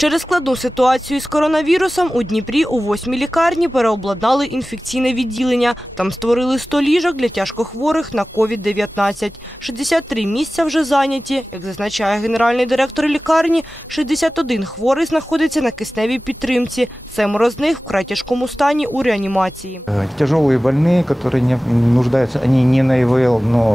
Через складну ситуацію з коронавірусом у Дніпрі у восьмій лікарні переобладнали інфекційне відділення. Там створили 100 ліжок для тяжкохворих на COVID-19. 63 місця вже зайняті. Як зазначає генеральний директор лікарні, 61 хворий знаходиться на кисневій підтримці. Семеро з них вкрай тяжкому стані у реанімації. Э, Тяжелые больные, которые не нуждаются, они не на ИВЛ, но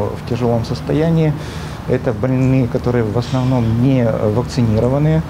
в тяжелом состоянии. Это больные, которые в основном не вакцинированные.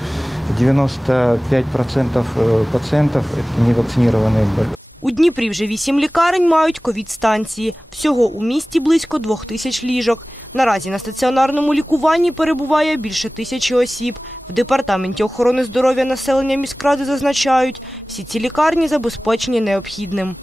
95% э, пациентов это не вакцинированные больные. У Дніпрі вже вісім лікарень мають ковід-станції. Всього у місті близько двох тисяч ліжок. Наразі на стаціонарному лікуванні перебуває більше тисячі осіб. В департаменті охорони здоров'я населення міськради зазначають, всі ці лікарні забезпечені необхідним.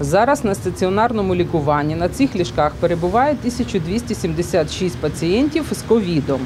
Зараз на стаціонарному лікуванні на цих ліжках перебуває 1276 пацієнтів з ковідом.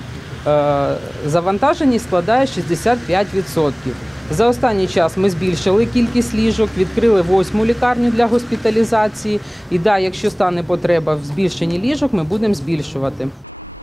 Е, Завантаженість складає 65%. За останній час ми збільшили кількість ліжок, відкрили восьму лікарню для госпіталізації. І да, якщо стане потреба в збільшенні ліжок, ми будемо збільшувати.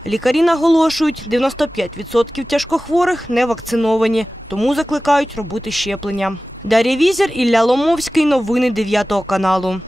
Лікарі наголошують, 95% тяжкохворих не вакциновані, тому закликають робити щеплення. Дар'я Візер, Ілля Ломовський. Новини 9 каналу.